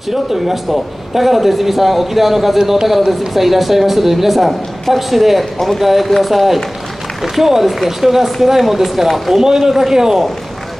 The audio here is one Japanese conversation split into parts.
チロッと見ますと高野哲美さん沖縄の風の高野哲美さんいらっしゃいましたので皆さん拍手でお迎えください。今日はですね人が少ないもんですから思いの丈を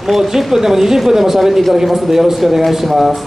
もう10分でも20分でも喋っていただけますのでよろしくお願いします。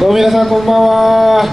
どうも皆さんこんばんは、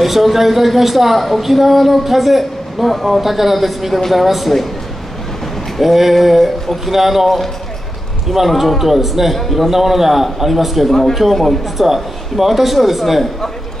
えー紹介いただきました沖縄の風の高田哲美でございます、えー沖縄の今の状況はですねいろんなものがありますけれども今日も実は今私はですね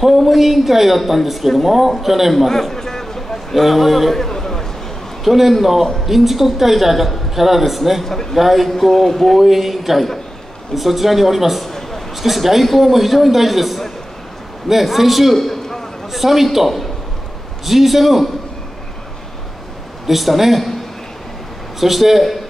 法務委員会だったんですけども去年まで、えー去年の臨時国会かからですね外交防衛委員会そちらにおります。しかし外交も非常に大事です。ね先週サミット G7 でしたね。そして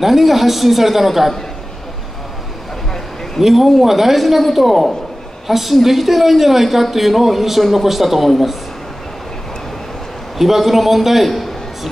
何が発信されたのか。日本は大事なことを発信できてないんじゃないかというのを印象に残したと思います。被爆の問題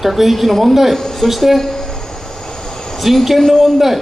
核兵器の問題そして人権の問題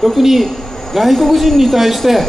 特に外国人に対して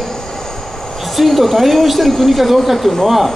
きちんと対応している国かどうかというのは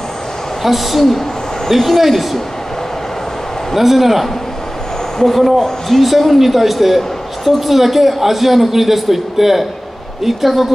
発信できないですよ。なぜならもうこの G7 に対して一つだけアジアの国ですと言って一カ国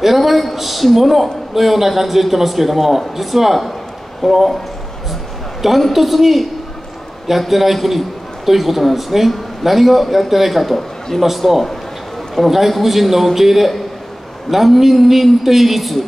選ばれし者のような感じで言ってますけれども実はこのダントツにやってない国ということなんですね。何がやってないかと言いますとこの外国人の受け入れ難民認定率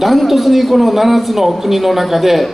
ダントツにこの7つの国の中で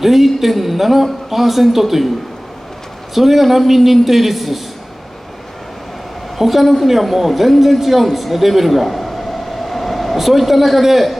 0.7%というそれが難民認定率です。他の国はもう全然違うんですねレベルが。そういった中で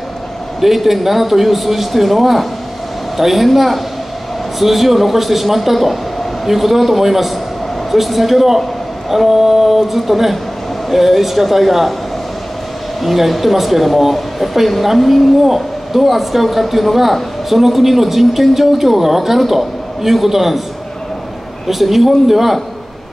0.7という数字というのは大変な数字を残してしまったということだと思います。そして先ほど、あのーずっとね、えー石川大河委員が言ってますけれどもやっぱり難民をどう扱うかっていうのがその国の人権状況が分かるということなんです。そして日本では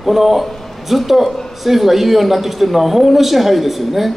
このずっと政府が言うようになってきてるのは法の支配ですよね。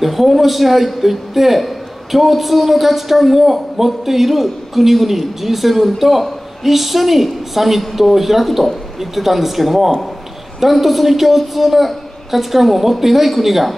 で法の支配といって共通の価値観を持っている国々 G7 と一緒にサミットを開くと言ってたんですけどもダントツに共通な価値観を持っていない国が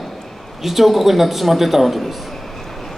議長国になってしまってたわけです。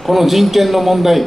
この人権の問題。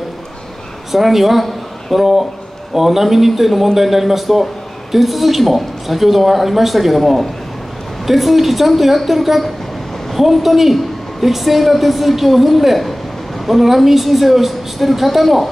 さらにはこの難民認定の問題になりますと手続きも先ほどはありましたけども手続きちゃんとやってるか本当に適正な手続きを踏んでこの難民申請をしてる方の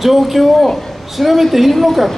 状況を調べているのかと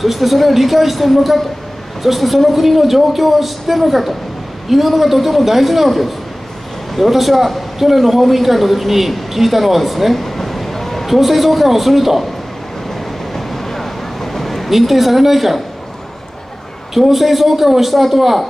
そしてそれを理解しているのかとそしてその国の状況を知っているのかというのがとても大事なわけです。で私は去年の法務委員会の時に聞いたのはですね強制送還をすると認定されないから強制送還をした後は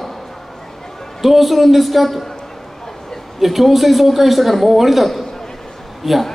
どうするんですかと。いや強制送還したからもう終わりだと。いや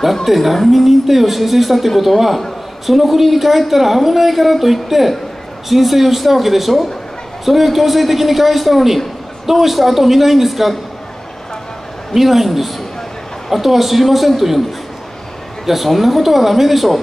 だって難民認定を申請したってことはその国に帰ったら危ないからと言って申請をしたわけでしょ。それを強制的に返したのにどうして後を見ないんですか。見ないんですよ。後は知りませんと言うんです。いやそんなことはダメでしょう。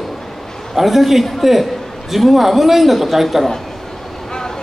あれだけ言って自分は危ないんだと帰ったら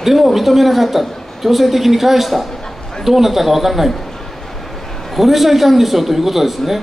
でも認めなかった。強制的に返した。どうなったか分からない。これじゃいかんでしょうということですね。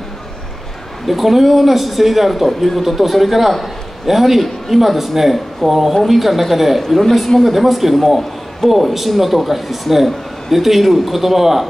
でこのような姿勢であるということとそれからやはり今ですねこの法務委員会の中でいろんな質問が出ますけれども某維新の党からですね出ている言葉は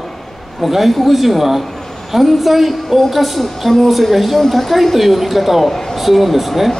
もう外国人は犯罪を犯す可能性が非常に高いという見方をするんですね。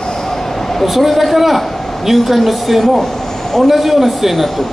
それだから入管の姿勢も同じような姿勢になっている。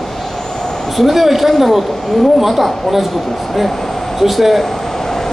それではいかんだろうと。いうのもまた同じことですね。そして、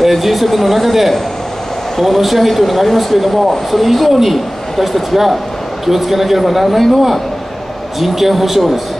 えー G7 の中で法の支配というのがありますけれどもそれ以上に私たちが気をつけなければならないのは人権保障です。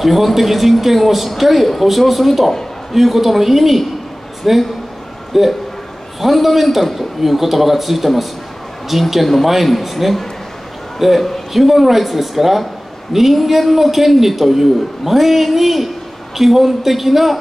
基本的人権をしっかり保障するということの意味ですね。でファンダメンタルという言葉がついてます。人権の前にですね。でヒューマンライツですから人間の権利という前に基本的な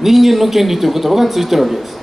人間の権利という言葉がついてるわけです。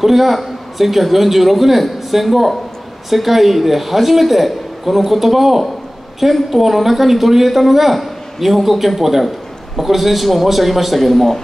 これが1946年戦後世界で初めてこの言葉を憲法の中に取り入れたのが日本国憲法であると、まあ、これ先週も申し上げましたけれども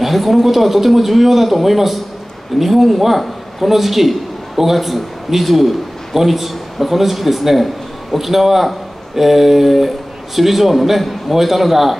やはりこのことはとても重要だと思います。日本はこの時期5月25日、まあ、この時期ですね沖縄、えー、首里城のね燃えたのが、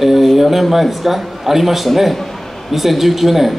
えー、4年前ですか？ありましたね。2019年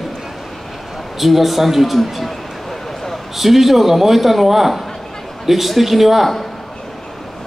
10月31日。首里城が燃えたのは歴史的には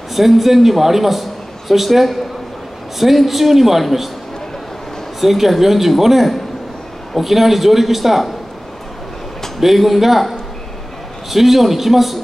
戦前にもあります。そして戦中にもありました。1945年沖縄に上陸した米軍が首里城に来ます。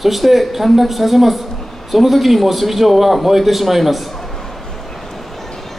そして陥落させます。その時にもう首里城は燃えてしまいます。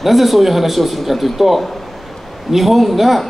なぜそういう話をするかというと日本が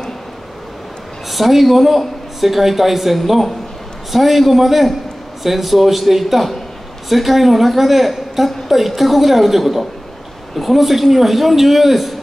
最後の世界大戦の最後まで戦争をしていた世界の中でたった1カ国であるということ。この責任は非常に重要です。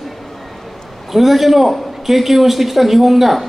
これだけの経験をしてきた日本が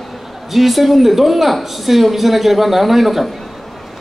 G7 でどんな姿勢を見せなければならないのか。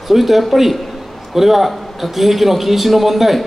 そういうとやっぱりこれは核兵器の禁止の問題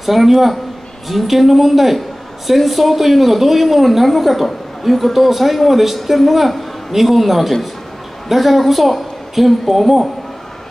さらには人権の問題戦争というのがどういうものになるのかということを最後まで知ってるのが日本なわけです。だからこそ憲法も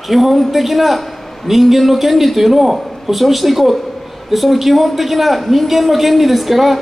基本的な人間の権利というのを保障していこう。でその基本的な人間の権利ですから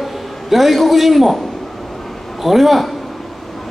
外国人もこれは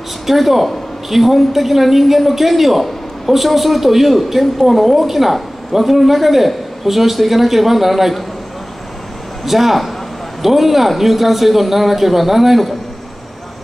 しっかりと基本的な人間の権利を保障するという憲法の大きな枠の中で保障していかなければならないと。じゃあどんな入管制度にならなければならないのか。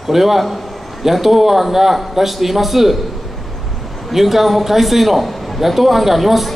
これは野党案が出しています。入管法改正の野党案があります。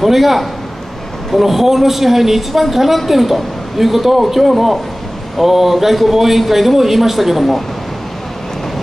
これがこの法の支配に一番かなっているということを今日の外交防衛委員会でも言いましたけども。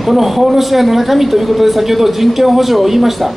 この法の支配の中身ということで先ほど人権保障を言いました。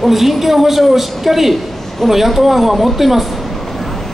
この人権保障をしっかりこの野党案は持っています。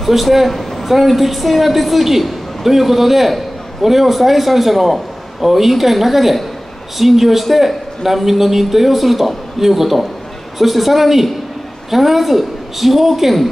そしてさらに適正な手続きということでこれを第三者の委員会の中で審議をして難民の認定をするということ。そしてさらに必ず司法権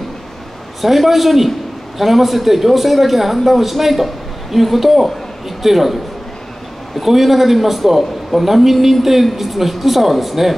裁判所に絡ませて行政だけが判断をしないということを言っているわけです。こういう中で見ますと難民認定率の低さはですね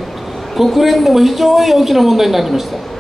国連でも非常に大きな問題になりました。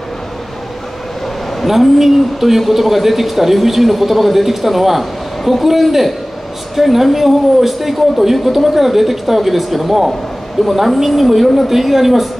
難民という言葉が出てきたリフュージーの言葉が出てきたのは国連でしっかり難民保護をしていこうという言葉から出てきたわけですけどもでも難民にもいろんな定義があります。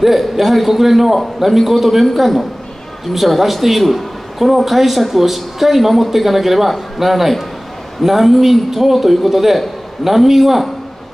でやはり国連の難民高等弁務官の事務所が出しているこの解釈をしっかり守っていかなければならない。難民等ということで難民は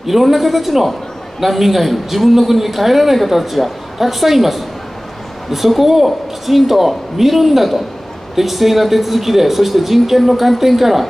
いろんな形の難民がいる。自分の国に帰らない方たちがたくさんいます。そこをきちんと見るんだと。適正な手続きでそして人権の観点から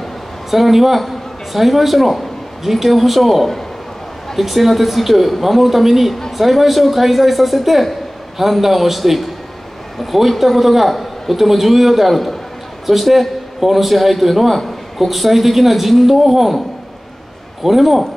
さらには裁判所の人権保障を適正な手続きを守るために裁判所を介在させて判断をしていく。こういったことがとても重要であると。そして法の支配というのは国際的な人道法のこれも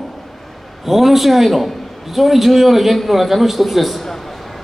法の支配の非常に重要な原理の中の一つです。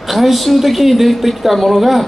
慣習的に出てきたものが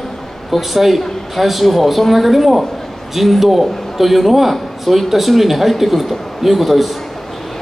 国際慣習法その中でも人道というのはそういった種類に入ってくるということです、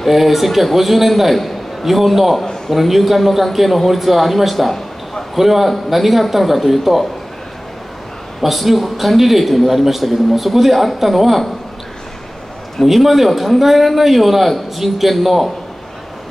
えー、1950年代日本のこの入管の関係の法律はありました。これは何があったのかというと、まあ、出力管理令というのがありましたけどもそこであったのはもう今では考えられないような人権の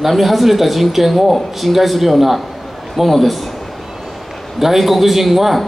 並外れた人権を侵害するようなものです。外国人は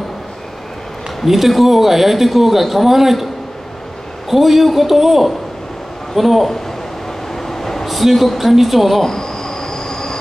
煮て食おうが焼いて食おうが構わないと。こういうことをこの出入国管理庁の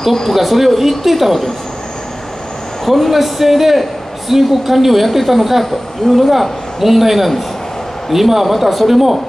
トップがそれを言っていたわけです。こんな姿勢で出入国管理をやってたのかというのが問題なんです。今はまたそれも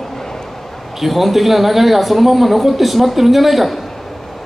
基本的な流れがそのまま残ってしまってるんじゃないか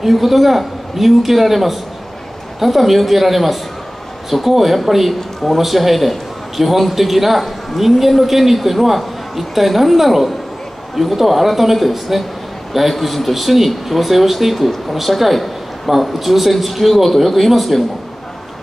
ということが見受けられます。ただ見受けられます。そこをやっぱり法の支配で基本的な人間の権利というのは一体何だろうということを改めてですね外国人と一緒に共生をしていくこの社会、まあ、宇宙船地球号とよく言いますけれども、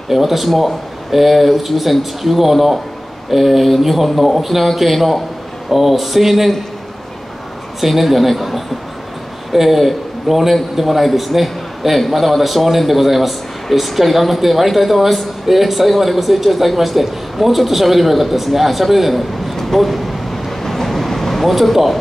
えー、私も、えー、宇宙船地球号の、えー、日本の沖縄系の青年青年ではないかな、え、老年でもないですね、え、まだまだ少年でございます、え、しっかり頑張ってまいりたいと思います、え、最後までご清聴いただきましてもうちょっと喋ればよかったですね。あ喋れない。もうもうちょっと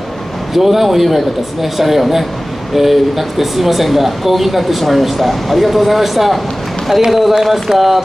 冗談を言えばよかったですね。シャレをね、えー、なくてすいませんが講義になってしまいました。ありがとうございました。ありがとうございました。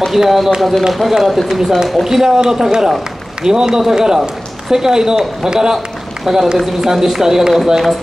沖縄の風の田原哲美さん。沖縄の宝。日本の宝。世界の宝。田原哲美さんでした。ありがとうございます。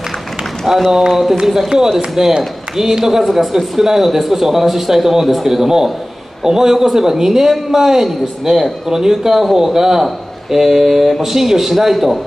あの哲美さん今日はですね議員の数が少し少ないので少しお話ししたいと思うんですけれども思い起こせば2年前にですねこの入管法が、えー、もう審議をしないと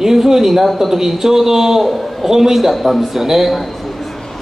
いうふうになった時にちょうど法務員だったんですよね。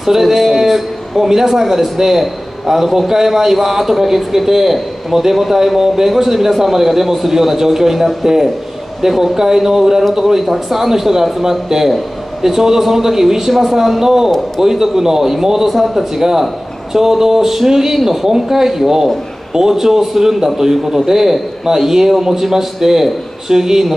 それでもう皆さんがですねあの国会前にわーっと駆けつけてもうデモ隊も弁護士の皆さんまでがデモするような状況になってで国会の裏のところにたくさんの人が集まってでちょうどその時上島さんのご遺族の妹さんたちがちょうど衆議院の本会議を傍聴するんだということで、まあ、遺影を持ちまして衆議院の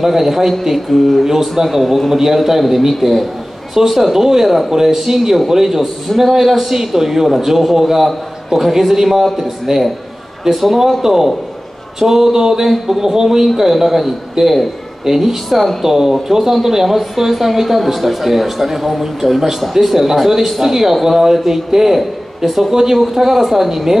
中に入っていく様子なんかも僕もリアルタイムで見てそうしたらどうやらこれ審議をこれ以上進めないらしいというような情報がこう駆けずり回ってですねでその後ちょうどね僕も法務委員会の中に行ってえ二木さんと共産党の山津添さんがいたんでしたっけ？ね法務委員会いました。でしたよね、はい、それで質疑が行われていて、でそこに僕田原さんにメ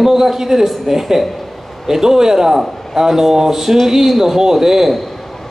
モ書きでですね えどうやらあの衆議院の方で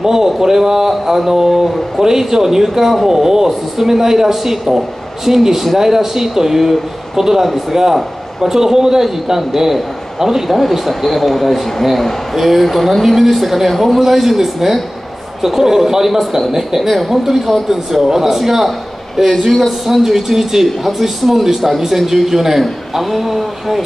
もうこれはあのこれ以上入管法を進めないらしいと審議しないらしいということなんですが、まあ、ちょうど法務大臣いたんであの時誰でしたっけね法務大臣ね。えーと何人目でしたかね。法務大臣ですねちょコロコロ変わりますからね、えー、ね本当に変わってるんですよ、はい、私が、えー、10月31日初質問でした2019年。あ、はい、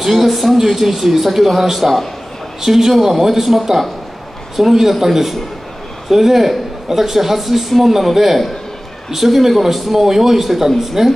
10月31日先ほど話した首里城が燃えてしまった。その日だったんです。それで私初質問なので一生懸命この質問を用意してたんですね。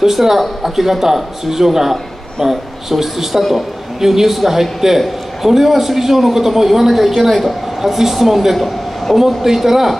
そしたら明け方首里城が、まあ、消失したというニュースが入ってこれは首里城のことも言わなきゃいけないと初質問でと思っていたら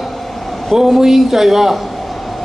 法務委員会は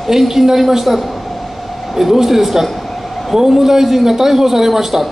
延期になりました。えどうしてですか？法務大臣が逮捕されました。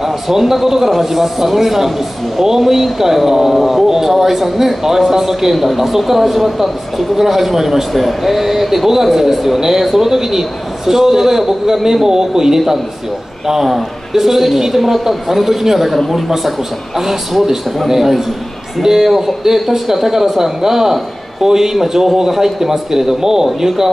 あそんなことから始まったんですか？法務委員会は河合さんね。河合さんの件だ。ったそこから始まったんですか？そこから始まりまして。えー、で5月ですよね、えー、その時にちょうどね僕がメモをこう入れたんですよ。ああでそれで聞いてもらったんです、ね、あの時にはだから森雅子さん。ああそうでしたかね。大臣でで確か高田さんがこういう今情報が入ってますけれども入管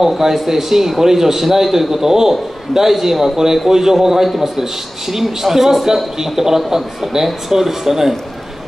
法改正審議これ以上しないということを大臣はこれこういう情報が入ってますけど知り知ってますかって聞いてもらったんですよね。そうでしたね。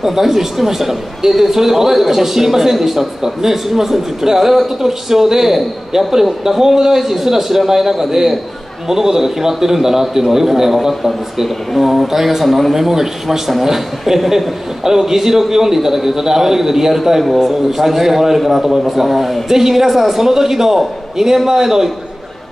大臣知ってましたから。ででそれで答えたら知りませんでしたって言ったんですね知りませんって言ってあれはとても貴重で、やっぱり法務大臣すら知らない中で、物事が決まってるんだなっていうのはよくね分かったんですけれども。大河さんのあのメモが聞きましたね。あれも議事録読んでいただけるとね、あの時のリアルタイムを 感じてもらえるかなと思いますが、はい、ぜひ皆さんその時の2年前の、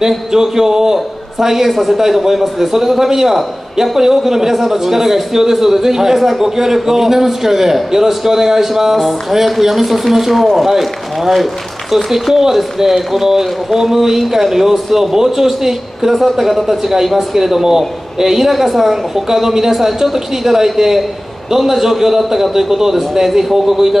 ね、状況を再現させたいと思いますのでそれのためにはやっぱり多くの皆さんの力が必要ですのでぜひ皆さんご協力を、みんなの力で。よろしくお願いします。早くやめさせましょう。はい、はいそして今日はですねこの法務委員会の様子を傍聴してくださった方たちがいますけれども、えー、井中さん他の皆さんちょっと来ていただいてどんな状況だったかということをですねぜひ報告いた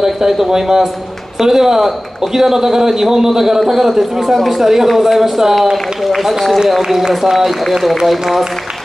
だきたいと思います。それでは沖縄の宝日本の宝宝哲美さんでした。ありがとうございました。拍手でお送りください。ありがとうございます